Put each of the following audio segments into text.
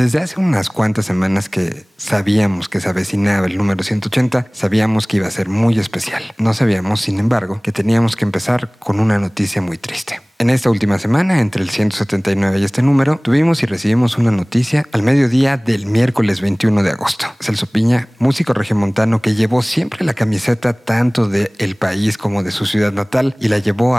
Desde hace unas cuantas semanas que sabíamos que se avecinaba el número 180, sabíamos que iba a ser muy especial. No sabíamos, sin embargo, que teníamos que empezar con una noticia muy triste. En esta última semana, entre el 179 y este número, tuvimos y recibimos una noticia al mediodía del miércoles 21 de agosto. Celso Piña, músico regiomontano que llevó siempre la camiseta tanto de el país como de su ciudad natal y la llevó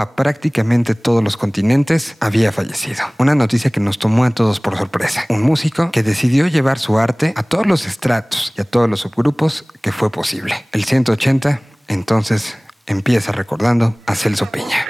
a prácticamente todos los continentes, había fallecido. Una noticia que nos tomó a todos por sorpresa. Un músico que decidió llevar su arte a todos los estratos y a todos los subgrupos que fue posible. El 180, entonces, empieza recordando a Celso Piña.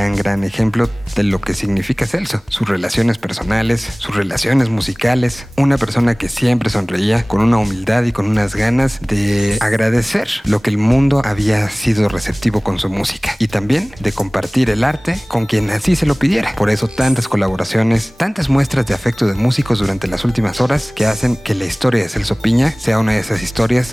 Gran, gran, ejemplo de lo que significa Celso. Sus relaciones personales, sus relaciones musicales. Una persona que siempre sonreía con una humildad y con unas ganas de agradecer lo que el mundo había sido receptivo con su música. Y también de compartir el arte con quien así se lo pidiera. Por eso tantas colaboraciones, tantas muestras de afecto de músicos durante las últimas horas que hacen que la historia de Celso Piña sea una de esas historias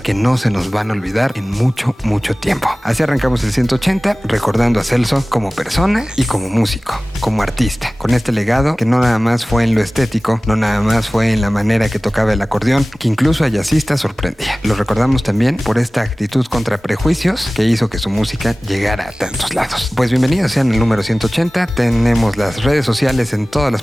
que no se nos van a olvidar en mucho, mucho tiempo. Así arrancamos el 180 recordando a Celso como persona y como músico, como artista, con este legado que no nada más fue en lo estético, no nada más fue en la manera que tocaba el acordeón, que incluso a jazzistas sorprendía. Lo recordamos también por esta actitud contra prejuicios que hizo que su música llegara a tantos lados. Pues bienvenidos sean el número 180, tenemos las redes sociales en todas las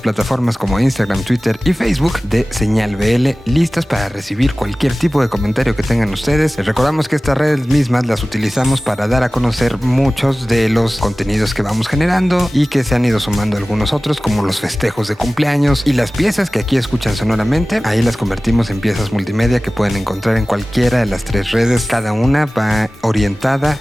plataformas como Instagram, Twitter y Facebook de Señal BL listas para recibir cualquier tipo de comentario que tengan ustedes. Les recordamos que estas redes mismas las utilizamos para dar a conocer muchos de los contenidos que vamos generando y que se han ido sumando algunos otros como los festejos de cumpleaños y las piezas que aquí escuchan sonoramente. Ahí las convertimos en piezas multimedia que pueden encontrar en cualquiera de las tres redes. Cada una va orientada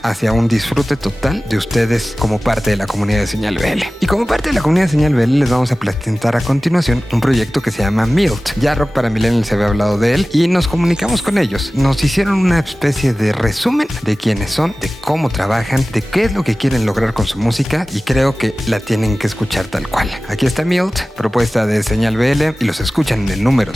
hacia un disfrute total de ustedes como parte de la comunidad de Señal BL. Y como parte de la comunidad de Señal BL les vamos a presentar a continuación un proyecto que se llama Milt. Ya Rock para Millennials se había hablado de él y nos comunicamos con ellos. Nos hicieron una especie de resumen de quiénes son, de cómo trabajan, de qué es lo que quieren lograr con su música y creo que la tienen que escuchar tal cual. Aquí está Milt, propuesta de Señal BL y los escuchan en el número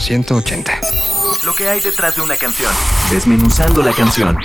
180. Lo que hay detrás de una canción. Desmenuzando la canción.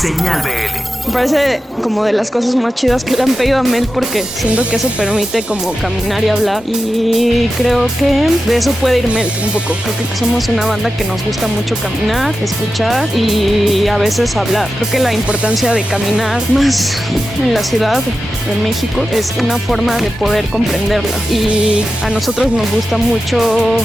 Señal BL. Me parece como de las cosas más chidas que le han pedido a Mel porque siento que eso permite como caminar y hablar y creo que de eso puede ir Mel un poco. Creo que somos una banda que nos gusta mucho caminar, escuchar y a veces hablar. Creo que la importancia de caminar más en la ciudad de México es una forma de poder comprenderla y a nosotros nos gusta mucho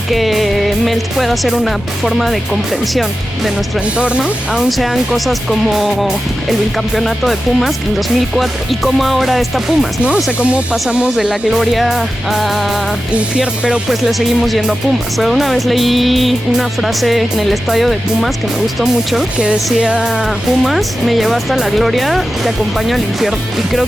que Melt pueda ser una forma de comprensión de nuestro entorno, aun sean cosas como el bicampeonato de Pumas en 2004 y como ahora está Pumas, ¿no? O sea, cómo pasamos de la gloria a infierno, pero pues le seguimos yendo a Pumas. Pero una vez leí una frase en el estadio de Pumas que me gustó mucho, que decía, Pumas, me lleva hasta la gloria, te acompaño al infierno. Y creo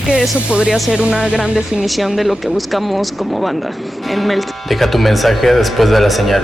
que eso podría ser una gran definición de lo que buscamos como banda en Melt. Deja tu mensaje después de la señal.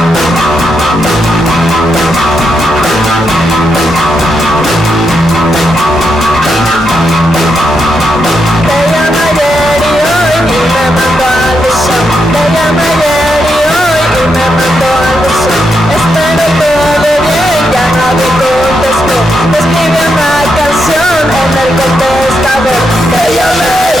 Le llama a Jerry hoy y me mando al show, me llama ayer y hoy y me mando al show, espero todo bien, ya no contestó, escribe una canción en el contestador. que llamé.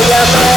yeah, yeah.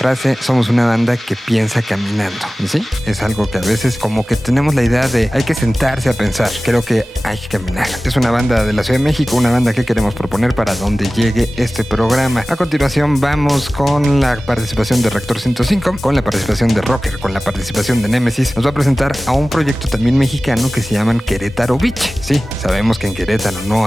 Frase, somos una banda que piensa caminando. Y sí, es algo que a veces como que tenemos la idea de hay que sentarse a pensar. Creo que hay que caminar. Es una banda de la Ciudad de México, una banda que queremos proponer para donde llegue este programa. A continuación vamos con la participación de Rector 105, con la participación de Rocker, con la participación de Nemesis. Nos va a presentar a un proyecto también mexicano que se llaman Querétaro Beach. Sí, sabemos que en Querétaro no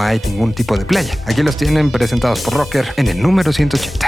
hay ningún tipo de playa. Aquí los tienen presentados por Rocker en el número 180.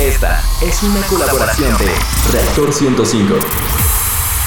Esta es una colaboración de Reactor 105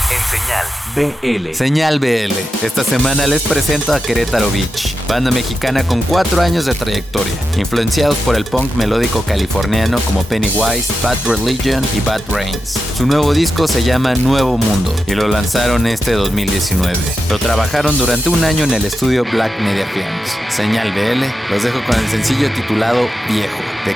en Señal BL. Señal BL. Esta semana les presento a Querétaro Beach, banda mexicana con cuatro años de trayectoria, influenciados por el punk melódico californiano como Pennywise, Bad Religion y Bad Brains. Su nuevo disco se llama Nuevo Mundo y lo lanzaron este 2019. Lo trabajaron durante un año en el estudio Black Media Films. Señal BL los dejo con el sencillo titulado Viejo de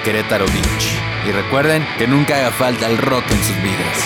Querétaro Beach. Y recuerden que nunca haga falta el rock en sus vidas.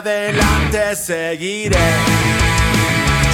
Adelante seguiré.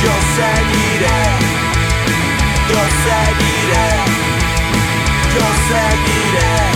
Yo seguiré. Yo seguiré, yo seguiré.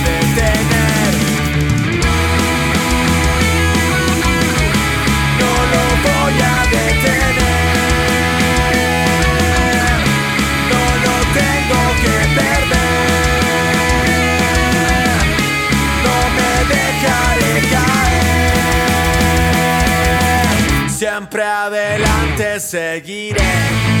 Adelante seguiré.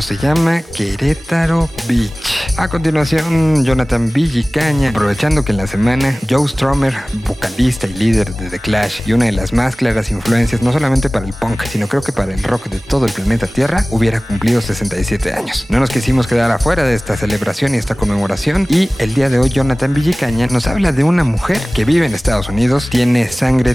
Se llama Querétaro Beach. A continuación, Jonathan Villicaña, aprovechando que en la semana Joe Strummer, vocalista y líder de The Clash y una de las más claras influencias no solamente para el punk, sino creo que para el rock de todo el planeta Tierra, hubiera cumplido 67 años. No nos quisimos quedar afuera de esta celebración y esta conmemoración y el día de hoy Jonathan Villicaña nos habla de una mujer que vive en Estados Unidos, tiene sangre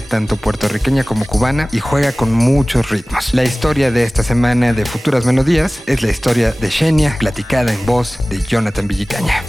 tanto puertorriqueña como cubana y juega con muchos ritmos. La historia de esta semana de Futuras Melodías es la historia de Xenia, platicada en voz de Jonathan Villicaña.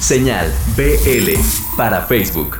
Señal BL para Facebook.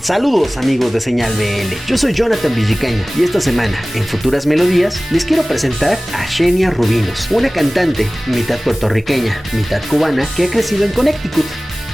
Saludos amigos de Señal BL, yo soy Jonathan Villicaña y esta semana en Futuras Melodías les quiero presentar a Xenia Rubinos, una cantante mitad puertorriqueña, mitad cubana que ha crecido en Connecticut.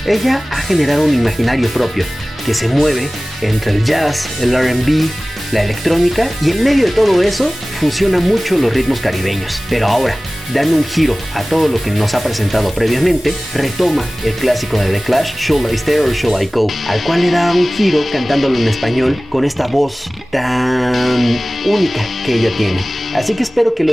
Ella ha generado un imaginario propio que se mueve entre el jazz, el RB, la electrónica y en medio de todo eso funciona mucho los ritmos caribeños. Pero ahora, dando un giro a todo lo que nos ha presentado previamente, retoma el clásico de The Clash, Should I Stay or Should I Go, al cual le da un giro cantándolo en español con esta voz tan única que ella tiene. Así que espero que lo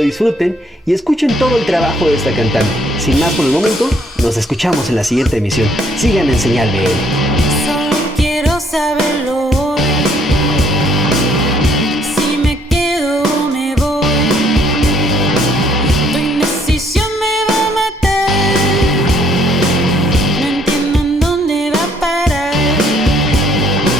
disfruten y escuchen todo el trabajo de esta cantante. Sin más por el momento, nos escuchamos en la siguiente emisión. Sigan en Señal BL. Solo quiero saberlo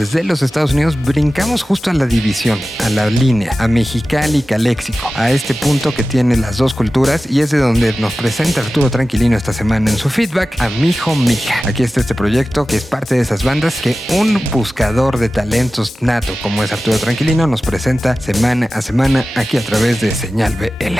voy. Entonces, de los Estados Unidos brincamos justo a la división, a la línea, a Mexicali Caléxico, a este punto que tiene las dos culturas y es de donde nos presenta Arturo Tranquilino esta semana en su feedback a Mijo Mija. Aquí está este proyecto que es parte de esas bandas que un buscador de talentos nato como es Arturo Tranquilino nos presenta semana a semana aquí a través de Señal BL.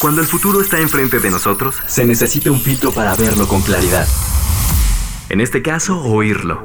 Cuando el futuro está enfrente de nosotros, se necesita un filtro para verlo con claridad. En este caso, oírlo.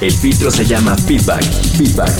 El filtro se llama feedback. Feedback.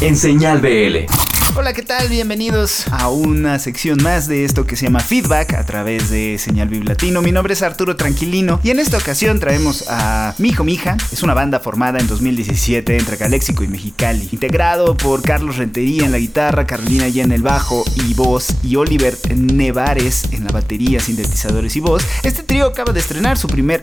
En Señal BL. Hola, ¿qué tal? Bienvenidos a una sección más de esto que se llama Feedback a través de Señal Viv Latino. Mi nombre es Arturo Tranquilino y en esta ocasión traemos a Mijo Mija. Es una banda formada en 2017 entre Caléxico y Mexicali, integrado por Carlos Rentería en la guitarra, Carolina Ya en el bajo y voz y Oliver Nevares en la batería, sintetizadores y voz. Este trío acaba de estrenar su primer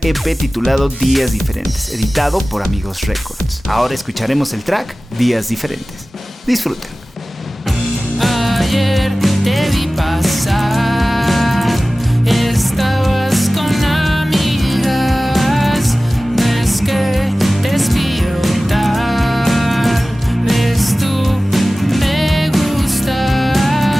EP titulado Días Diferentes, editado por Amigos Records. Ahora escucharemos el track Días Diferentes. Disfruten. Ayer te vi pasar,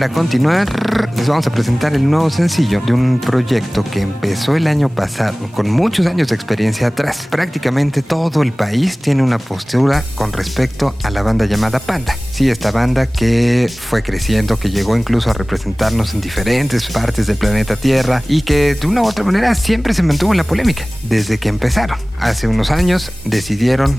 Para continuar, les vamos a presentar el nuevo sencillo de un proyecto que empezó el año pasado, con muchos años de experiencia atrás. Prácticamente todo el país tiene una postura con respecto a la banda llamada Panda. Sí, esta banda que fue creciendo, que llegó incluso a representarnos en diferentes partes del planeta Tierra y que de una u otra manera siempre se mantuvo en la polémica desde que empezaron. Hace unos años decidieron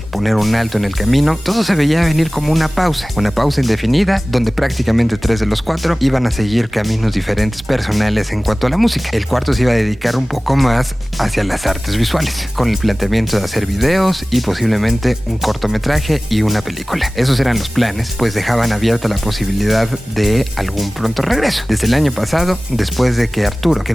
poner un alto en el camino. Todo se veía venir como una pausa, una pausa indefinida donde prácticamente tres de los cuatro iban a seguir caminos diferentes personales en cuanto a la música. El cuarto se iba a dedicar un poco más hacia las artes visuales, con el planteamiento de hacer videos y posiblemente un cortometraje y una película. Esos eran los planes, pues dejaban abierta la posibilidad de algún pronto regreso. Desde el año pasado, después de que Arturo, que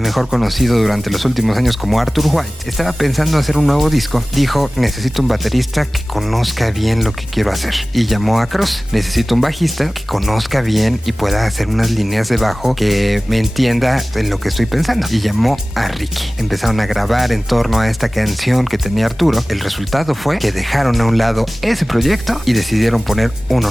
mejor conocido durante los últimos años como Arthur White, estaba pensando hacer un nuevo disco, dijo, necesito un baterista que conozca bien lo que quiero hacer. Y llamó a Cross, necesito un bajista que conozca bien y pueda hacer unas líneas de bajo que me entienda en lo que estoy pensando. Y llamó a Ricky. Empezaron a grabar en torno a esta canción que tenía Arturo. El resultado fue que dejaron a un lado ese proyecto y decidieron poner uno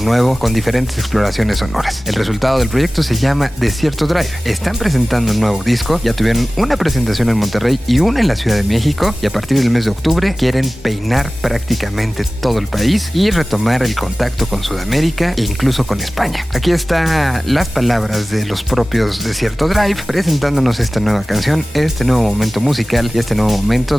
nuevo diferentes exploraciones sonoras. El resultado del proyecto se llama Desierto Drive. Están presentando un nuevo disco, ya tuvieron una presentación en Monterrey y una en la Ciudad de México y a partir del mes de octubre quieren peinar prácticamente todo el país y retomar el contacto con Sudamérica e incluso con España. Aquí están las palabras de los propios Desierto Drive presentándonos esta nueva canción, este nuevo momento musical y este nuevo momento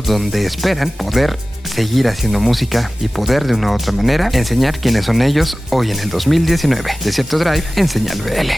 donde esperan poder seguir haciendo música y poder de una u otra manera enseñar quiénes son ellos hoy en el 2019. Desierto Drive en Señal BL.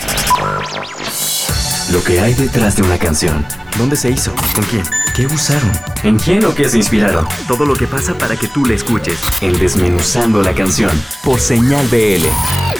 Lo que hay detrás de una canción. ¿Dónde se hizo? ¿Con quién? ¿Qué usaron? ¿En quién o qué se inspiraron? Todo lo que pasa para que tú la escuches. En Desmenuzando la canción. Por Señal BL.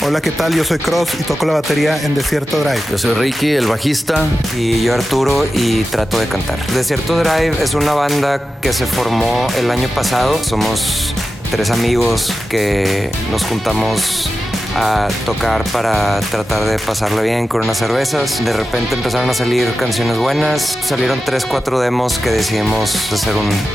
Hola, ¿qué tal? Yo soy Cross y toco la batería en Desierto Drive. Yo soy Ricky, el bajista. Y yo Arturo y trato de cantar. Desierto Drive es una banda que se formó el año pasado. Somos tres amigos que nos juntamos a tocar para tratar de pasarlo bien con unas cervezas. De repente empezaron a salir canciones buenas. Salieron tres, cuatro demos que decidimos hacer un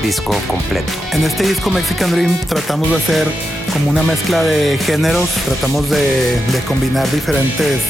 disco completo. En este disco Mexican Dream tratamos de hacer como una mezcla de géneros. Tratamos de, de combinar diferentes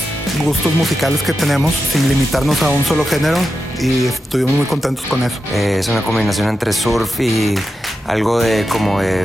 gustos musicales que tenemos sin limitarnos a un solo género y estuvimos muy contentos con eso. Eh, es una combinación entre surf y algo de como de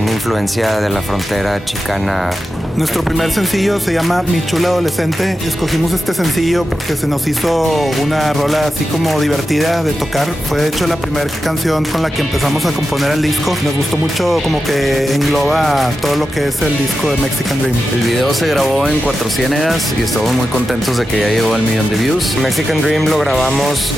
una influencia de la frontera chicana. Nuestro primer sencillo se llama Mi chula adolescente. Escogimos este sencillo porque se nos hizo una rola así como divertida de tocar. Fue de hecho la primera canción con la que empezamos a componer el disco. Nos gustó mucho como que engloba todo lo que es el disco de Mexican Dream. El video se grabó en Cuatro Ciénegas y estamos muy contentos de que ya llegó al millón de views. Mexican Dream lo grabamos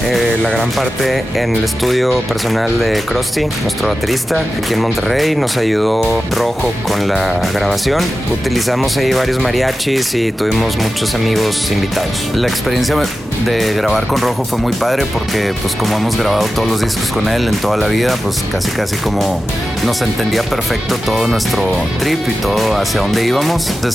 eh, la gran parte en el estudio personal de Krusty, nuestro baterista, aquí en Monterrey. Nos ayudó Rojo con la grabación. Utilizamos ahí varios mariachis y tuvimos muchos amigos invitados. La experiencia de grabar con Rojo fue muy padre porque pues como hemos grabado todos los discos con él en toda la vida, pues casi casi como nos entendía perfecto todo nuestro trip y todo hacia dónde íbamos. Entonces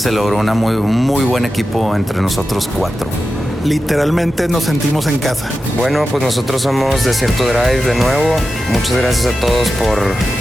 se logró una muy, muy buen equipo entre nosotros cuatro literalmente nos sentimos en casa. Bueno, pues nosotros somos Desierto Drive de nuevo. Muchas gracias a todos por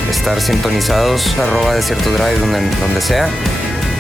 estar sintonizados, arroba Desierto Drive donde, donde sea.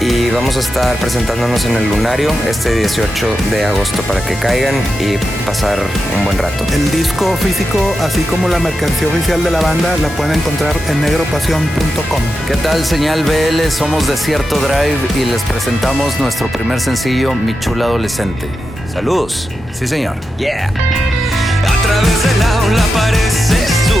Y vamos a estar presentándonos en el Lunario este 18 de agosto para que caigan y pasar un buen rato. El disco físico, así como la mercancía oficial de la banda, la pueden encontrar en negropasión.com. ¿Qué tal, señal BL? Somos Desierto Drive y les presentamos nuestro primer sencillo, Mi Chula Adolescente. Saludos. Sí, señor. Yeah. A través del aula apareces tú,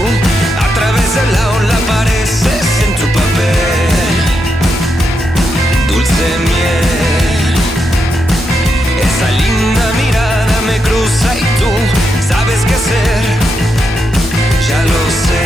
a través del aula apareces en tu papel. Dulce miel, esa linda mirada me cruza y tú sabes qué hacer. Ya lo sé,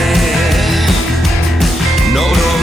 no bromees.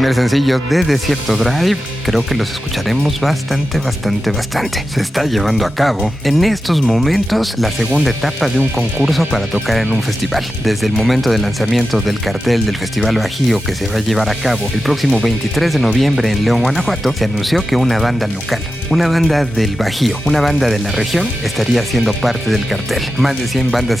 Primer sencillo de Desierto Drive. Creo que los escucharemos bastante, bastante, bastante. Se está llevando a cabo en estos momentos la segunda etapa de un concurso para tocar en un festival. Desde el momento del lanzamiento del cartel del Festival Bajío que se va a llevar a cabo el próximo 23 de noviembre en León, Guanajuato, se anunció que una banda local, una banda del Bajío, una banda de la región, estaría siendo parte del cartel. Más de 100 bandas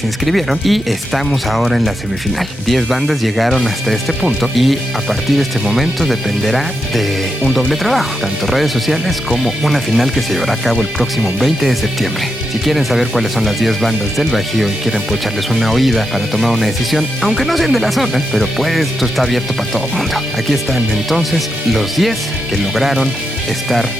se inscribieron y estamos ahora en la semifinal. 10 bandas llegaron hasta este punto y a partir de este momento dependerá de un doble trabajo, tanto redes sociales como una final que se llevará a cabo el próximo 20 de septiembre. Si quieren saber cuáles son las 10 bandas del Bajío y quieren pocharles una oída para tomar una decisión, aunque no sean de la zona, pero pues esto está abierto para todo el mundo. Aquí están entonces los 10 que lograron estar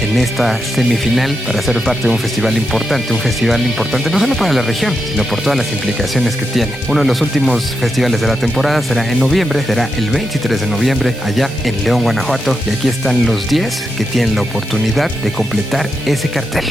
en esta semifinal para ser parte de un festival importante, un festival importante no solo para la región, sino por todas las implicaciones que tiene. Uno de los últimos festivales de la temporada será en noviembre, será el 23 de noviembre allá en León, Guanajuato, y aquí están los 10 que tienen la oportunidad de completar ese cartel.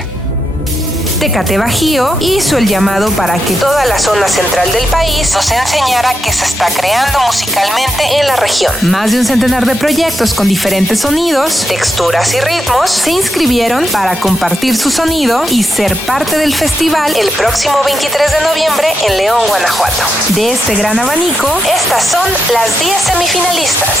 Tecate Bajío hizo el llamado para que toda la zona central del país nos enseñara qué se está creando musicalmente en la región. Más de un centenar de proyectos con diferentes sonidos, texturas y ritmos se inscribieron para compartir su sonido y ser parte del festival el próximo 23 de noviembre en León, Guanajuato. De este gran abanico, estas son las 10 semifinalistas.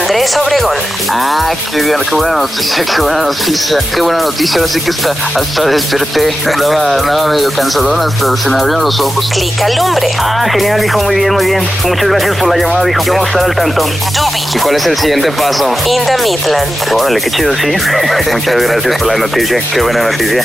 Andrés Obregón, Ah, qué bien, qué buena noticia, qué buena noticia, qué buena noticia. Ahora sí que hasta, hasta desperté. Andaba, andaba medio cansadón, hasta se me abrieron los ojos. Clica Lumbre, Ah, genial, dijo, muy bien, muy bien. Muchas gracias por la llamada, dijo. Vamos a estar al tanto. Dubi, ¿Y cuál es el siguiente paso? In the Midland, Órale, qué chido, sí. Muchas gracias por la noticia, qué buena noticia.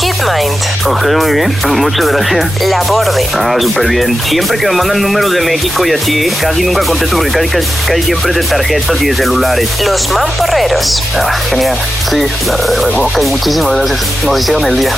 Hitmind, Ok, muy bien, muchas gracias. La Borde, Ah, súper bien. Siempre que me mandan números de México y así, casi nunca contesto porque casi, casi, casi siempre es de tarjetas y de celulares. Los Mamporreros, Ah, genial. Sí, la- ok, muchísimas gracias. Nos hicieron el día.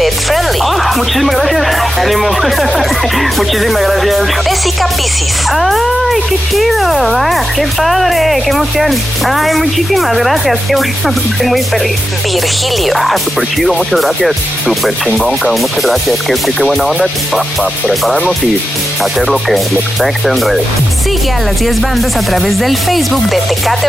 Pet Friendly, Ah, muchísimas gracias. Ánimo. muchísimas gracias. Jessica Piscis, ¡Ay, qué chido! ¡Ah, qué padre! ¡Qué emoción! ¡Ay, muchísimas gracias! ¡Qué bueno! Estoy muy feliz. Virgilio, Ah, súper chido, muchas gracias. Súper chingón, cabrón, muchas gracias. Qué, qué, qué buena onda para prepararnos y hacer lo que, lo que tenga que estar en redes. Sigue a las 10 bandas a través del Facebook de Tecate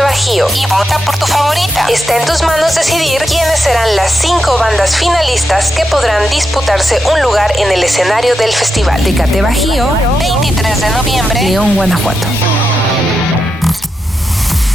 Bajío y vota por tu favorita. Está en tus manos decidir quiénes serán las 5 bandas finalistas que podrán disputarse un lugar en el escenario del festival. Tecate Bajío, 23 de noviembre, León, Guanajuato.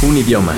Un idioma.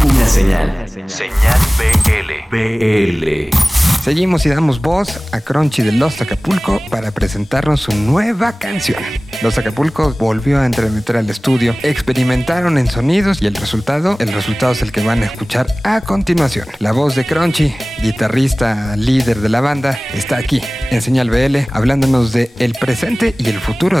Una señal. Señal BL. BL. Seguimos y damos voz a Crunchy de Los Acapulco para presentarnos su nueva canción. Los Acapulco volvió a entremeter al estudio, experimentaron en sonidos y el resultado, el resultado es el que van a escuchar a continuación. La voz de Crunchy, guitarrista líder de la banda, está aquí en Señal BL hablándonos de el presente y el futuro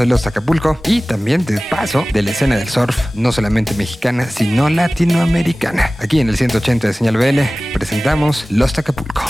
de Los Acapulco y también de paso de la escena del surf, no solamente mexicana, sino latinoamericana. Aquí en el 180 de Señal BL presentamos Los Acapulco.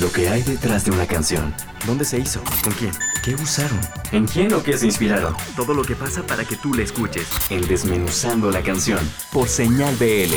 Lo que hay detrás de una canción. ¿Dónde se hizo? ¿Con quién? ¿Qué usaron? ¿En quién o qué se inspiraron? Todo lo que pasa para que tú la escuches. En Desmenuzando la canción. Por Señal BL.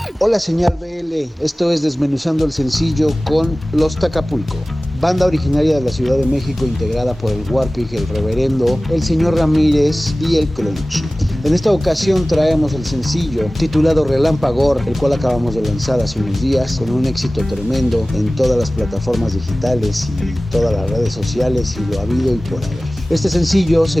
Hola señal BL, esto es Desmenuzando el Sencillo con Los Tacapulco, banda originaria de la Ciudad de México integrada por el Warpig, el Reverendo, el Señor Ramírez y el Crunchy. En esta ocasión traemos el sencillo titulado Relámpagor, el cual acabamos de lanzar hace unos días con un éxito tremendo en todas las plataformas digitales y todas las redes sociales y lo ha habido y por haber. Este sencillo se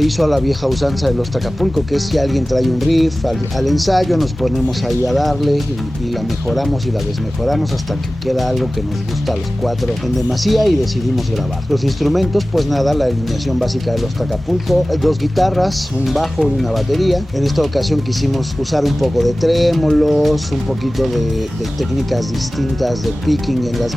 hizo a la vieja usanza de los Tacapulco, que es si alguien trae un riff al, al ensayo, nos ponemos ahí a darle y, y la mejoramos y la desmejoramos hasta que queda algo que nos gusta a los cuatro en demasía y decidimos grabar. Los instrumentos, pues nada, la alineación básica de los Tacapulco, eh, dos guitarras, un bajo y una batería. En esta ocasión quisimos usar un poco de trémolos, un poquito de, de técnicas distintas de picking en las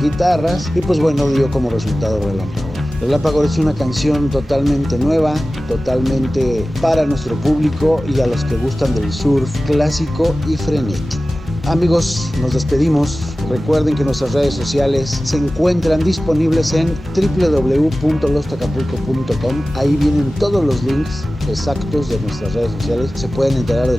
guitarras y pues bueno, dio como resultado Relámpago. Relámpago es una canción totalmente nueva, totalmente para nuestro público y a los que gustan del surf clásico y frenético. Amigos, nos despedimos. Recuerden que nuestras redes sociales se encuentran disponibles en www.lostacapulco.com. Ahí vienen todos los links exactos de nuestras redes sociales. Se pueden enterar de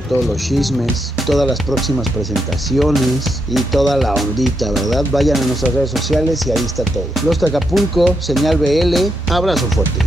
todos los chismes, todas las próximas presentaciones y toda la ondita, ¿verdad? Vayan a nuestras redes sociales y ahí está todo. Los Acapulco, señal BL, abrazo fuerte.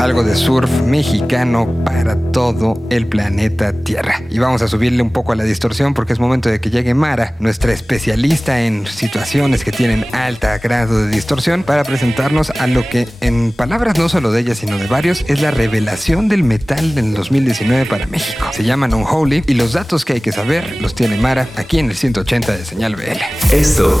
Mexicano para todo el planeta Tierra. Y vamos a subirle un poco a la distorsión porque es momento de que llegue Mara, nuestra especialista en situaciones que tienen alta grado de distorsión, para presentarnos a lo que, en palabras no solo de ella, sino de varios, es la revelación del metal en 2019 para México. Se llaman Unholy y los datos que hay que saber los tiene Mara aquí en el 180 de Señal BL. Esto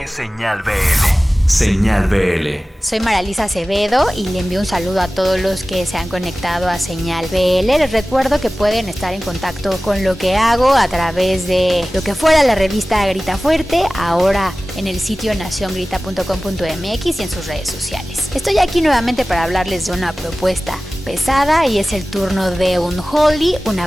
es Señal BL. Señal BL. Soy Maralisa Acevedo y le envío un saludo a todos los que se han conectado a Señal BL. Les recuerdo que pueden estar en contacto con lo que hago a través de lo que fuera la revista Grita Fuerte, ahora en el sitio naciongrita.com.mx y en sus redes sociales. Estoy aquí nuevamente para hablarles de una propuesta pesada y es el turno de Unholy, una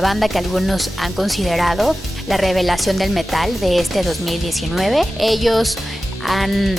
banda que algunos han considerado la revelación del metal de este 2019. Ellos han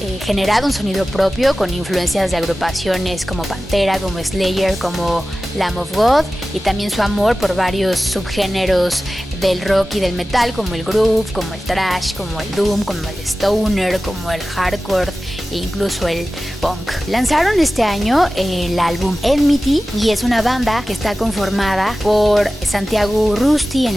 eh, generado un sonido propio con influencias de agrupaciones como Pantera, como Slayer, como Lamb of God y también su amor por varios subgéneros del rock y del metal como el groove, como el thrash, como el doom, como el stoner, como el hardcore e incluso el punk. Lanzaron este año el álbum Enmity y es una banda que está conformada por Santiago Rusti en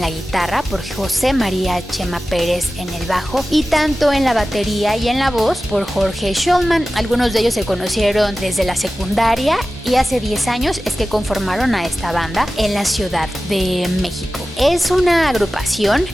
la guitarra, por José María Chema Pérez en el bajo y tanto en la batería y en la voz por Jorge Schulman. Algunos de ellos se conocieron desde la secundaria y hace 10 años es que conformaron a esta banda en la Ciudad de México. Es una agrupación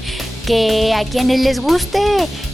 que a quienes les guste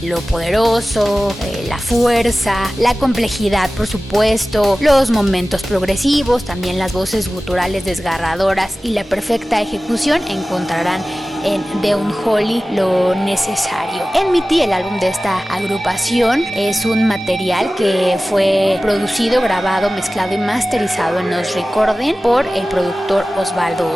lo poderoso, eh, la fuerza, la complejidad, por supuesto, los momentos progresivos, también las voces guturales desgarradoras y la perfecta ejecución encontrarán en The Unholy lo necesario. Enmity, el álbum de esta agrupación, es un material que fue producido, grabado, mezclado y masterizado en Nos Recording por el productor Osvaldo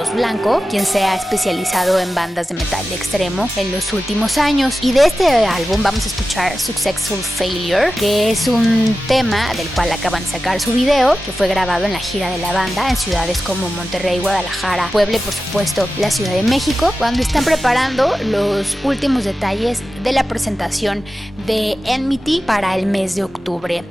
Os Blanco, quien se ha especializado en bandas de metal extremo en los últimos años. Y de este álbum vamos a escuchar Successful Failure, que es un tema del cual acaban de sacar su video, que fue grabado en la gira de la banda en ciudades como Monterrey, Guadalajara, Puebla y por supuesto la Ciudad de México, cuando están preparando los últimos detalles de la presentación de Enmity para el mes de octubre.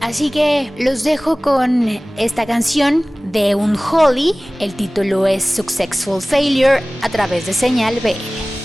Así que los dejo con esta canción de Unholy. El título es Successful Failure a través de Señal BL.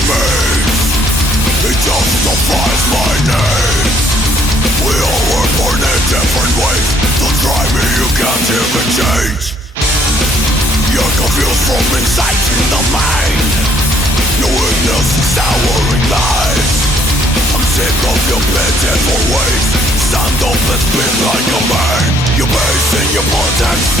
Your politics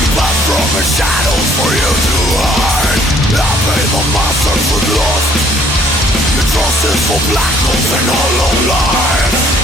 you pass from the shadows for you to hide I pay the masters with lost Your trust is for black holes and hollow lies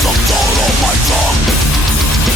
some toll on my tongue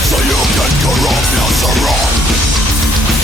So you can corrupt me as a wrong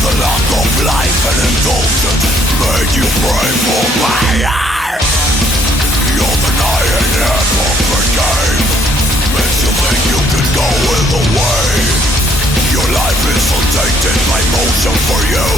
The lack of life and indulgence Made you pray for fire You're denying hypocrite game Makes you think you can go either way Your life is untainted by motion for you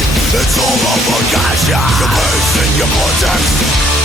It's all over gotcha You're based in your vortex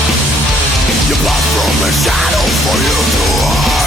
you pass from the shadows for you to hide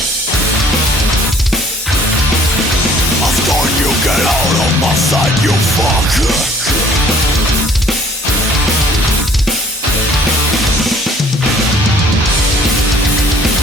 Scorn you get out of my sight You fuck.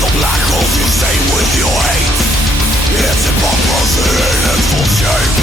The black holes you stay with your hate. It's hypocrisy in its full shape.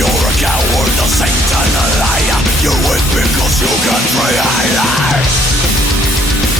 You're a coward, a saint and a liar. You're weak because you can't it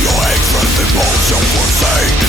Your hatred impose your forsake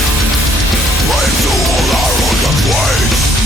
Brave to all arrogant ways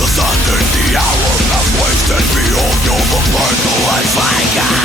the thunder, the hour of wasted me on your eternal life I got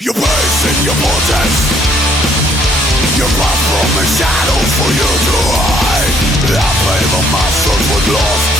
Your pace in your vortex Your path from the shadow for you to hide. I pay the masters with lost.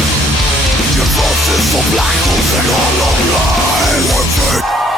Your thoughts is for black holes and all of life. Perfect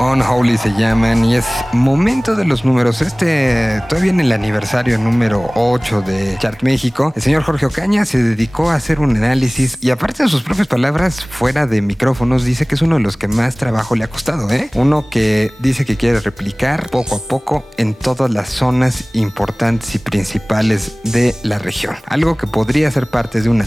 Unholy se llaman y es momento de los números. Este, todavía en el aniversario número 8 de Chart México, el señor Jorge Ocaña se dedicó a hacer un análisis y aparte de sus propias palabras, fuera de micrófonos, dice que es uno de los que más trabajo le ha costado, ¿eh? Uno que dice que quiere replicar poco a poco en todas las zonas importantes y principales de la región. Algo que podría ser parte de una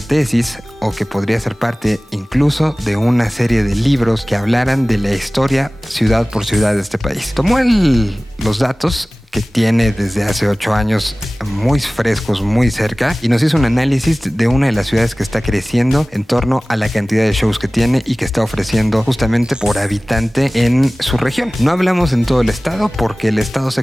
tesis o que podría ser parte incluso de una serie de libros que hablaran de la historia ciudad por ciudad de este país. Tomó el- los datos que tiene desde hace ocho años muy frescos, muy cerca, y nos hizo un análisis de una de las ciudades que está creciendo en torno a la cantidad de shows que tiene y que está ofreciendo justamente por habitante en su región. No hablamos en todo el estado porque el estado se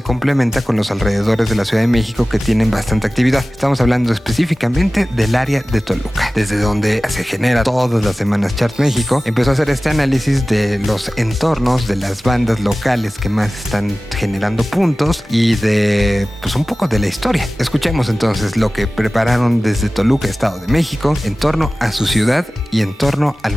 complementa con los alrededores de la Ciudad de México que tienen bastante actividad. Estamos hablando específicamente del área de Toluca, desde donde se genera todas las semanas Chart México. Empezó a hacer este análisis de los entornos de las bandas locales que más están generando puntos y de pues un poco de la historia. Escuchemos entonces lo que prepararon desde Toluca, Estado de México, en torno a su ciudad y en torno al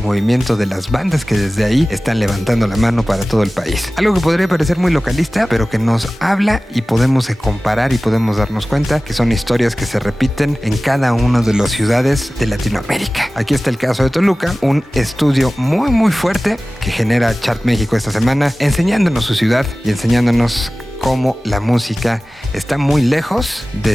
movimiento de las bandas que desde ahí están levantando la mano para todo el país. Algo que podría parecer muy localista, pero que nos habla y podemos comparar y podemos darnos cuenta que son historias que se repiten en cada una de las ciudades de Latinoamérica. Aquí está el caso de Toluca, un estudio muy muy fuerte que genera Chart México esta semana, enseñándonos su ciudad y enseñándonos cómo la música está muy lejos de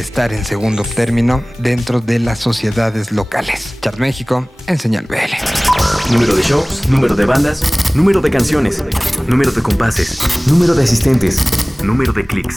estar en segundo término dentro de las sociedades locales. Chart México en Señal BL. Número de shows, número de bandas, número de canciones, número de compases, número de asistentes, número de clics.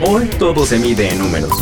Hoy todo se mide en números,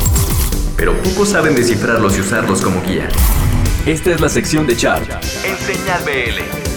pero pocos saben descifrarlos y usarlos como guía. Esta es la sección de Chart en Señal BL.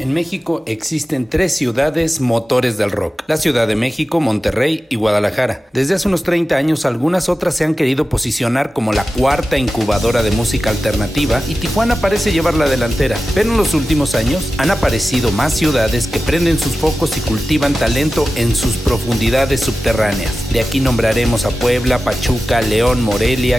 En México existen tres ciudades motores del rock, la Ciudad de México, Monterrey y Guadalajara. Desde hace unos 30 años algunas otras se han querido posicionar como la cuarta incubadora de música alternativa y Tijuana parece llevar la delantera, pero en los últimos años han aparecido más ciudades que prenden sus focos y cultivan talento en sus profundidades subterráneas. De aquí nombraremos a Puebla, Pachuca, León, Morelia,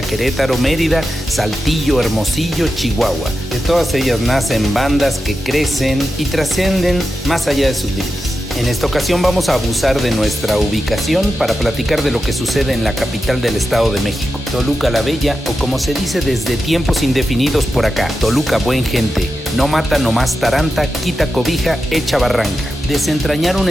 Querétaro, Mérida, Saltillo, Hermosillo, Chihuahua. Todas ellas nacen bandas que crecen y trascienden más allá de sus límites. En esta ocasión vamos a abusar de nuestra ubicación para platicar de lo que sucede en la capital del Estado de México, Toluca la Bella o como se dice desde tiempos indefinidos por acá, Toluca buen gente, no mata, no más taranta, quita cobija, echa barranca. Desentrañar una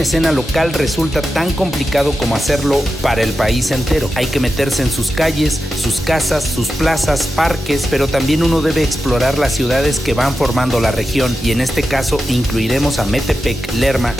escena local resulta tan complicado como hacerlo para el país entero. Hay que meterse en sus calles, sus casas, sus plazas, parques, pero también uno debe explorar las ciudades que van formando la región y en este caso incluiremos a Metepec, Lerma,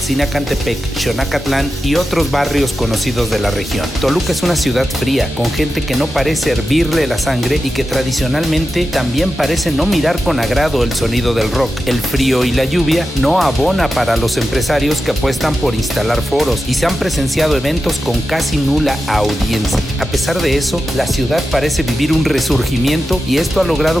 Sinacantepec, Xonacatlán y otros barrios conocidos de la región. Toluca es una ciudad fría, con gente que no parece hervirle la sangre y que tradicionalmente también parece no mirar con agrado el sonido del rock. El frío y la lluvia no abona para los empresarios que apuestan por instalar foros y se han presenciado eventos con casi nula audiencia. A pesar de eso, la ciudad parece vivir un resurgimiento y esto ha logrado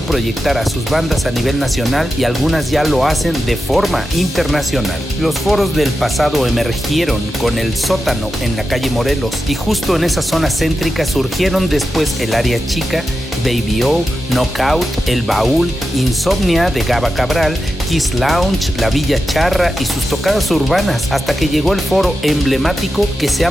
proyectar a sus bandas a nivel nacional y algunas ya lo hacen de forma internacional. Los foros del pasado emergieron con el sótano en la calle Morelos y justo en esa zona céntrica surgieron después el área chica, Baby O, Knockout, El Baúl, Insomnia de Gaba Cabral, Kiss Lounge, La Villa Charra y sus tocadas urbanas, hasta que llegó el foro emblemático que se ha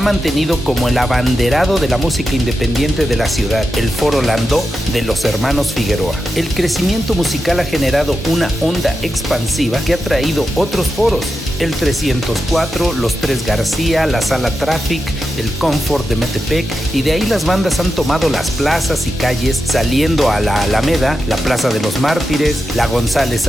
mantenido como el abanderado de la música independiente de la ciudad, el Foro Landó de los hermanos Figueroa. El crecimiento musical ha generado una onda expansiva que ha traído otros foros, el 304, los Tres García, la Sala Traffic, el Comfort de Metepec y de ahí las bandas han tomado las plazas y calles saliendo a la Alameda, la Plaza de los Mártires, la González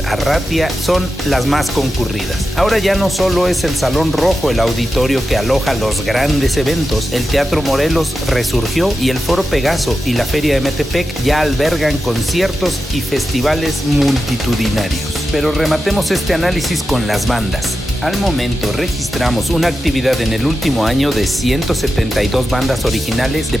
Arratia, son las más concurridas. Ahora ya no solo es el Salón Rojo el auditorio que aloja los grandes eventos, el Teatro Morelos resurgió y el Foro Pegaso y la Feria de Metepec ya albergan conciertos y festivales multitudinarios. Pero rematemos este análisis con las bandas. Al momento registramos una actividad en el último año de 172 bandas originales de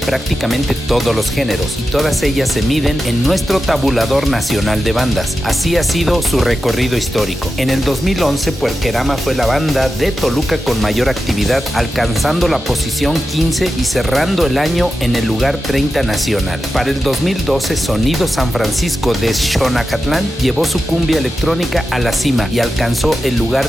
prácticamente todos los géneros y todas ellas se miden en nuestro tabulador nacional de bandas. Así ha sido su recorrido histórico. En el 2011 Puerquerama fue la banda de Toluca con mayor actividad alcanzando la posición 15 y cerrando el año en el lugar 30 nacional. Para el 2012 Sonido San Francisco de Xonacatlán llevó su cumbia electrónica a la cima y alcanzó el lugar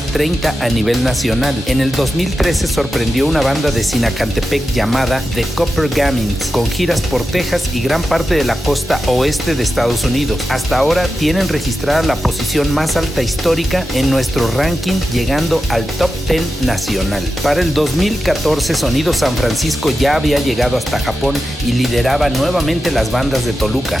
30 a nivel nacional. En el 2013 sorprendió una banda de Sinacantepec llamada The Copper Gamins, con giras por Texas y gran parte de la costa oeste de Estados Unidos. Hasta ahora tienen registrada la posición más alta histórica en nuestro ranking, llegando al top 10 nacional. Para el 2014, Sonido San Francisco ya había llegado hasta Japón y lideraba nuevamente las bandas de Toluca.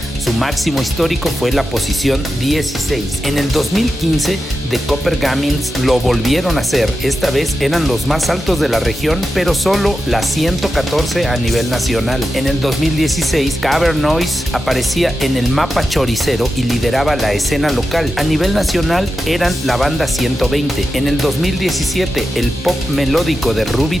Su máximo histórico fue la posición 16. En el 2015, The Copper Gamins lo volvieron a hacer. Esta vez eran los más altos de la región, pero solo la 114 a nivel nacional. En el 2016, Cavern Noise aparecía en el mapa choricero y lideraba la escena local. A nivel nacional eran la banda 120. En el 2017, el pop melódico de Ruby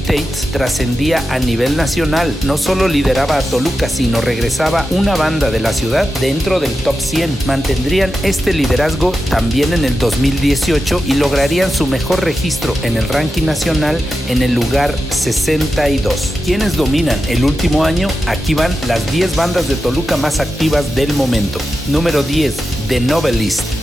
Tates trascendía a nivel nacional. No solo lideraba a Toluca, sino regresaba una banda de la ciudad dentro del top 100. Mantendrían este liderazgo también en el 2018 y lograrían su mejor registro en el ranking nacional en el lugar 62. ¿Quiénes dominan el último año? Aquí van las 10 bandas de Toluca más activas del momento. Número 10, The Novelist,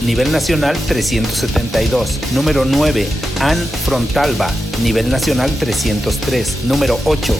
nivel nacional 372. Número 9, Ann Frontalba, nivel nacional 303. Número 8,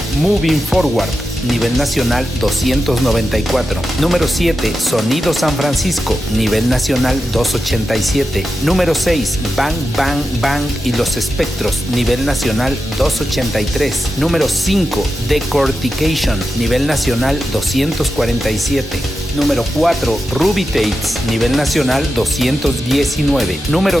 Moving Forward, nivel nacional 294. Número 7, Sonido San Francisco, nivel nacional 287. Número 6, Bang Bang Bang y los Espectros, nivel nacional 283. Número 5, Decortication, nivel nacional 247. Número 4, Ruby Tates, nivel nacional 219. Número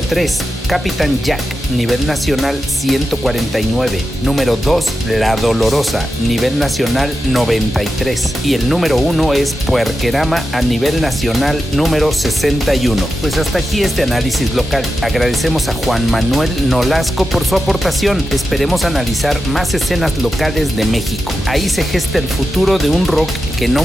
3, Capitán Jack, nivel nacional 149. Número 2, La Dolorosa, nivel nacional 93. Y el número 1 es Puerquerama a nivel nacional número 61. Pues hasta aquí este análisis local. Agradecemos a Juan Manuel Nolasco por su aportación. Esperemos analizar más escenas locales de México. Ahí se gesta el futuro de un rock que no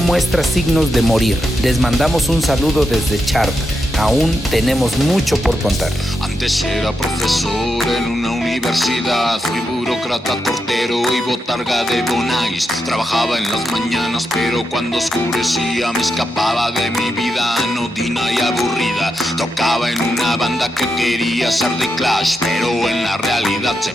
muestra signos de morir. Les mandamos un saludo desde Chart. Aún tenemos mucho por contar. Antes era profesor en una universidad, fui burócrata, portero y botarga de Bonais. Trabajaba en las mañanas, pero cuando oscurecía me escapaba de mi vida anodina y aburrida. Tocaba en una banda que quería ser de Clash, pero en la realidad se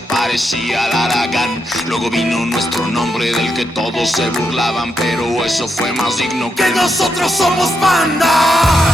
parecía al Aragán. Luego vino nuestro nombre del que todos se burlaban, pero eso fue más digno que. Que nosotros somos banda.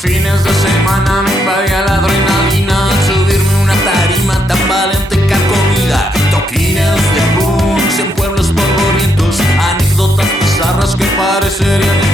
fines de semana me invadía la adrenalina. Subirme una tarima tan valiente que comida Toquines de punks en pueblos polvorientos Anécdotas bizarras que parecerían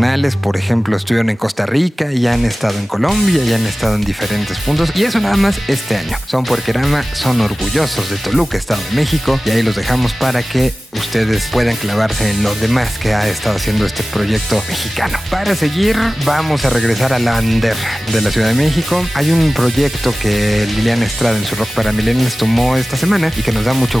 internacionales, por ejemplo, estuvieron en Costa Rica, y han estado en Colombia, y han estado en diferentes puntos. Y eso nada más este año. Son Puerquerama, son orgullosos de Toluca, Estado de México, y ahí los dejamos para que ustedes puedan clavarse en lo demás que ha estado haciendo este proyecto mexicano. Para seguir, vamos a regresar a la Under de la Ciudad de México. Hay un proyecto que Liliana Estrada en su Rock para Millennials tomó esta semana y que nos da mucho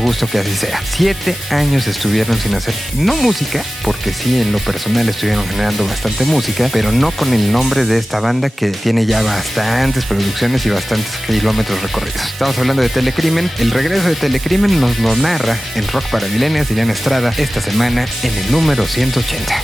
gusto que así sea. Siete años estuvieron sin hacer, no música, porque sí en lo personal estuvieron generando bastante música, pero no con el nombre de esta banda que tiene ya bastantes producciones y bastantes kilómetros recorridos. Estamos hablando de Telecrimen. El regreso de Telecrimen nos lo narra en Rock para Millennials Liliana Estrada esta semana en el número 180.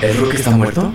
¿El rock está muerto?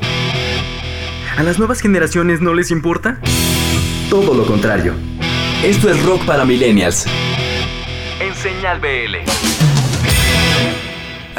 ¿A las nuevas generaciones no les importa? Todo lo contrario. Esto es Rock para Millennials. En Señal BL.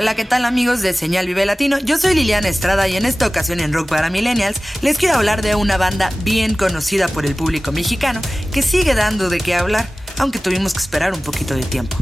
Hola, ¿qué tal amigos de Señal Vive Latino? Yo soy Liliana Estrada y en esta ocasión en Rock para Millennials les quiero hablar de una banda bien conocida por el público mexicano que sigue dando de qué hablar, aunque tuvimos que esperar un poquito de tiempo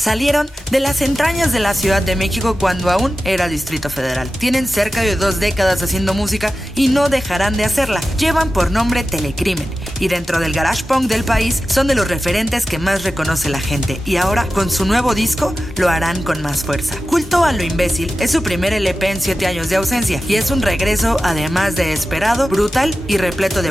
salieron de las entrañas de la Ciudad de México cuando aún era Distrito Federal. Tienen cerca de dos décadas haciendo música y no dejarán de hacerla. Llevan por nombre Telecrimen y dentro del garage punk del país son de los referentes que más reconoce la gente y ahora con su nuevo disco lo harán con más fuerza. Culto a lo imbécil es su primer LP en 7 años de ausencia y es un regreso además de esperado, brutal y repleto de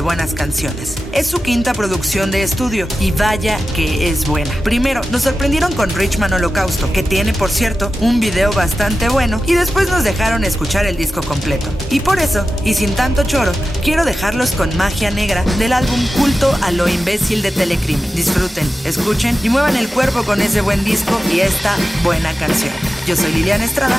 buenas canciones. Es su quinta producción de estudio y vaya que es buena. Primero, nos sorprendieron con Holocausto, que tiene por cierto un video bastante bueno y después nos dejaron escuchar el disco completo. Y por eso, y sin tanto choro, quiero dejarlos con Magia Negra del álbum Culto a lo imbécil de Telecrimen. Disfruten, escuchen y muevan el cuerpo con ese buen disco y esta buena canción. Yo soy Liliana Estrada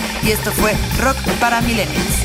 y esto fue Rock para Millennials.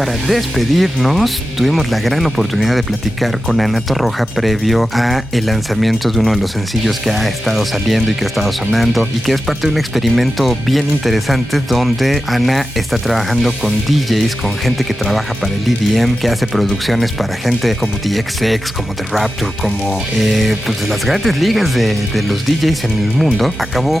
Despedirnos, la gran oportunidad de platicar con Ana Torroja previo a el lanzamiento de uno de los sencillos que ha estado saliendo y que ha estado sonando y que es parte de un experimento bien interesante donde Ana está trabajando con DJs, con gente que trabaja para el EDM, que hace producciones para gente como DXX, como The Rapture, como eh, pues de las grandes ligas de, los DJs en el mundo. Acabó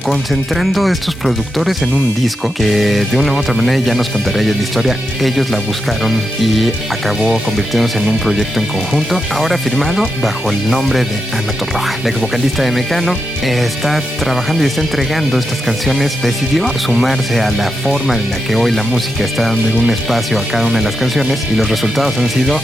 concentrando estos productores en un disco que de una u otra manera ya nos contará ella la historia. Ellos la buscaron y acabó convirtiéndose en un proyecto en conjunto, ahora firmado bajo el nombre de Ana Torroja. La ex vocalista de Mecano eh, está trabajando y está entregando estas canciones. Decidió sumarse a la forma en la que hoy la música está dando un espacio a cada una de las canciones y los resultados han sido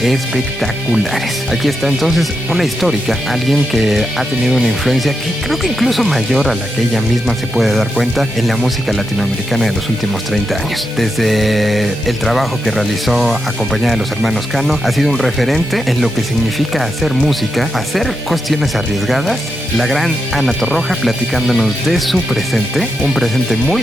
espectaculares. Aquí está entonces una histórica, alguien que ha tenido una influencia que creo que incluso mayor a la que ella misma se puede dar cuenta en la música latinoamericana de los últimos 30 años. Desde el trabajo que realizó acompañada de los hermanos Cano, sido un referente en lo que significa hacer música, hacer cuestiones arriesgadas. La gran Ana Torroja platicándonos de su presente, un presente muy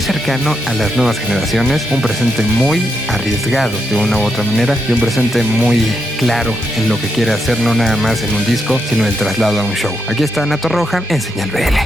cercano a las nuevas generaciones, un presente muy arriesgado de una u otra manera y un presente muy claro en lo que quiere hacer, no nada más en un disco, sino el traslado a un show. Aquí está Ana Torroja en Señal BL.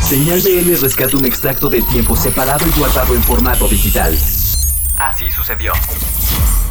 Señal BL rescata un extracto de tiempo separado y guardado en formato digital. Así sucedió.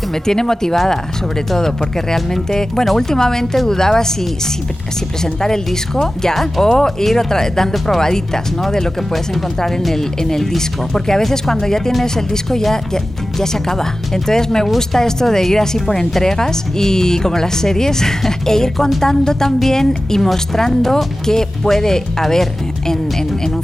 Me tiene motivada, sobre todo, porque realmente, bueno, últimamente dudaba si, si, si presentar el disco ya o ir otra, dando probaditas, ¿no? De lo que puedes encontrar en el, en el disco. Porque a veces cuando ya tienes el disco ya, ya, ya se acaba. Entonces me gusta esto de ir así por entregas y como las series, e ir contando también y mostrando qué puede haber en, en, en un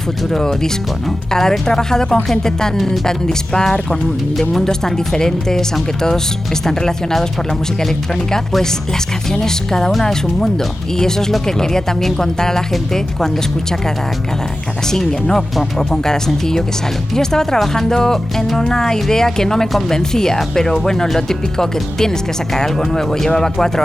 futuro disco, ¿no? Al haber trabajado con gente tan, tan dispar, con, de mundos tan diferentes, aunque todos están relacionados por la música electrónica, pues las canciones cada una es un mundo y eso es lo que Claro. quería también contar a la gente cuando escucha cada, cada, cada single, ¿no? Con- o con cada sencillo que sale. Yo estaba trabajando en una idea que no me convencía, pero bueno, lo típico que tienes que sacar algo nuevo. Llevaba cuatro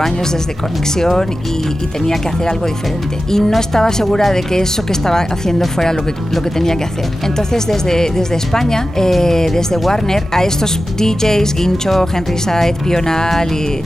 años desde Conexión y, y tenía que hacer algo diferente. Y no estaba segura de que eso que estaba haciendo fuera lo que, lo que tenía que hacer. Entonces, desde, desde España, eh, desde Warner, a estos DJs, Guincho, Henry Said, Pional, y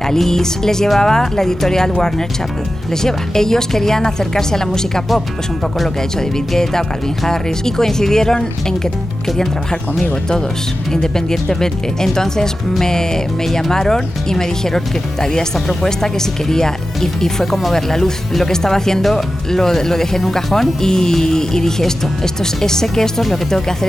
Alice, les llevaba la editorial Warner Chappell. Les lleva. Ellos querían acercarse a la música pop, pues un poco lo que ha hecho David Guetta o Calvin Harris, y coincidieron en que querían trabajar conmigo todos, independientemente. Entonces me, me llamaron y me dijeron que había esta propuesta, que si quería, y, y fue como ver la luz. Lo que estaba haciendo lo, lo dejé en un cajón y, y dije esto, esto es, sé que esto es lo que tengo que hacer,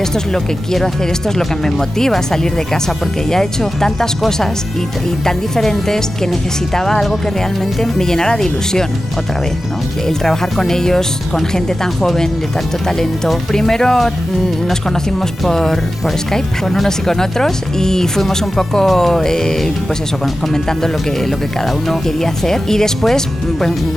esto es lo que quiero hacer, esto es lo que me motiva a salir de casa, porque ya he hecho tantas cosas y, y tan diferentes que necesitaba algo que realmente me llenara de ilusión otra vez, ¿no? El trabajar con ellos, con gente tan joven, de tanto talento. Primero mm, nos conocimos por, por Skype, con unos y con otros, y fuimos un poco, eh, pues eso, comentando lo que, lo que cada uno quería hacer. Y después, pues,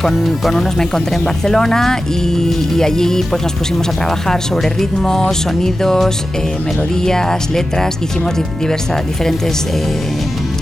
con, con unos me encontré en Barcelona y, y allí pues nos pusimos a trabajar sobre ritmos, sonidos, eh, melodías, letras. Hicimos di- diversas, diferentes... eh,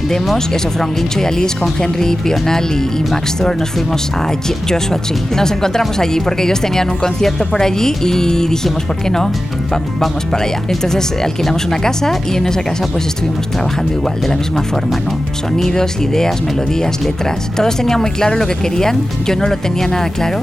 demos, eso fueron Guincho y Alice con Henry Pional y, Max Thor, nos fuimos a Joshua Tree. Nos encontramos allí porque ellos tenían un concierto por allí y dijimos, ¿por qué no? Va- Vamos para allá. Entonces alquilamos una casa y en esa casa pues estuvimos trabajando igual, de la misma forma, ¿no? Sonidos, ideas, melodías, letras. Todos tenían muy claro lo que querían, yo no lo tenía nada claro,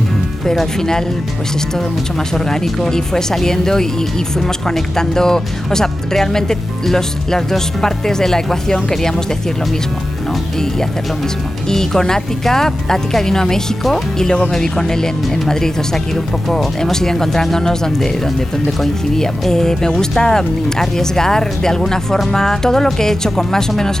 pero al final pues es todo mucho más orgánico y fue saliendo y, y fuimos conectando, o sea, realmente los, las dos partes de la ecuación queríamos decir lo mismo, ¿no? Y, y hacer lo mismo. Y con Ática, Ática vino a México y luego me vi con él en, en Madrid, o sea que un poco, hemos ido encontrándonos donde, donde, donde coincidíamos. Eh, me gusta mm, arriesgar de alguna forma, todo lo que he hecho con más o menos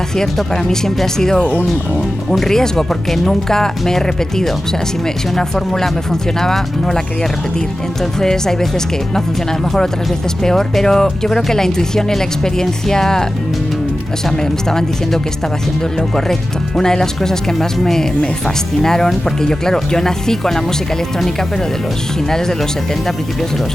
acierto para mí siempre ha sido un, un- un riesgo porque nunca me he repetido, o sea, si, me- si una fórmula me no la quería repetir. Entonces hay veces que no funciona mejor, otras veces peor, pero yo creo que la intuición y la experiencia... mm, o sea, me, estaban diciendo que estaba haciendo lo correcto. Una de las cosas que más me, fascinaron, porque yo, claro, yo nací con la música electrónica, pero de los finales de los 70, principios de los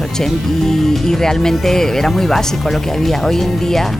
80, y, y realmente era muy básico lo que había. Hoy en día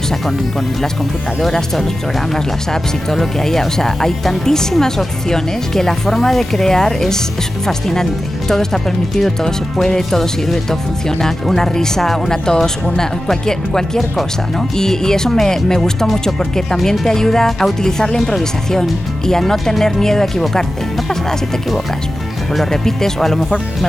o sea, con, las computadoras, todos los programas, las apps y todo lo que haya. O sea, hay tantísimas opciones que la forma de crear es, fascinante. Todo está permitido, todo se puede, todo sirve, todo funciona. Una risa, una tos, una, cualquier, cualquier cosa, ¿no? Y, y eso me, me gustó mucho porque también te ayuda a utilizar la improvisación y a no tener miedo a equivocarte. No pasa nada si te equivocas lo repites o a lo mejor me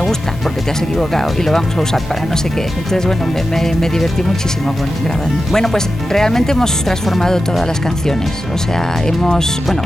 gusta porque te has equivocado y lo vamos a usar para no sé qué. Entonces, bueno, me, divertí muchísimo con grabando. Bueno, pues realmente hemos transformado todas las canciones. O sea, hemos, bueno,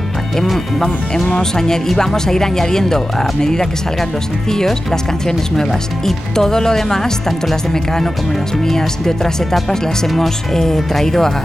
hemos añadido y vamos a ir añadiendo a medida que salgan los sencillos las canciones nuevas. Y todo lo demás, tanto las de Mecano como las mías de otras etapas, las hemos eh, traído a-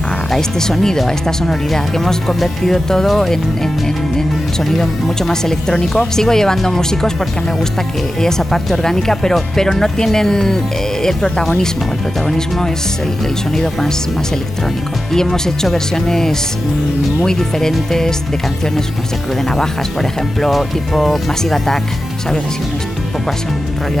a este sonido, a esta sonoridad. que Hemos convertido todo en, en- en- en sonido mucho más electrónico. Sigo llevando músicos porque me gusta que haya esa parte orgánica, pero, pero no tienen eh, el protagonismo. El protagonismo es el, el sonido más, más electrónico. Y hemos hecho versiones mm, muy diferentes de canciones, no sé, Cruz de Navajas, por ejemplo, tipo Massive Attack, ¿sabes? Así un poco así, un rollo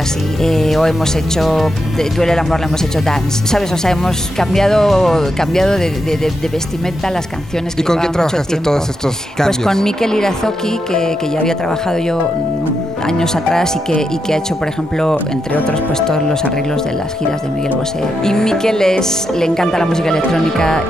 así. Eh, o hemos hecho, Duele el amor, le hemos hecho dance, ¿sabes? O sea, hemos cambiado, cambiado de, de- de- de vestimenta las canciones que ¿Y con quién trabajaste todos estos Pues cambios? con Mikel Irazoki, que, que ya había trabajado yo mm, años atrás y que, y que ha hecho, por ejemplo, entre otros, pues todos los arreglos de las giras de Miguel Bosé. Y Mikel es, le encanta la música electrónica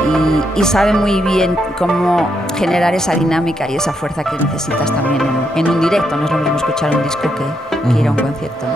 y, y sabe muy bien cómo generar esa dinámica y esa fuerza que necesitas también en, en un directo. No es lo mismo escuchar un disco que, que ir a un concierto.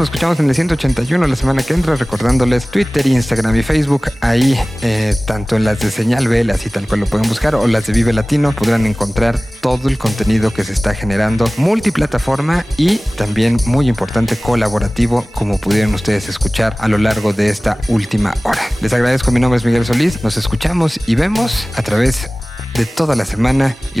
Nos escuchamos en el 181 la semana que entra, recordándoles Twitter, Instagram y Facebook. Ahí, eh, tanto en las de Señal BL, así tal cual lo pueden buscar, o las de Vive Latino, podrán encontrar todo el contenido que se está generando, multiplataforma y también, muy importante, colaborativo, como pudieron ustedes escuchar a lo largo de esta última hora. Les agradezco, mi nombre es Miguel Solís, nos escuchamos y vemos a través de toda la semana y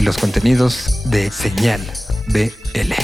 los contenidos de Señal BL.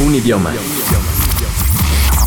Un idioma.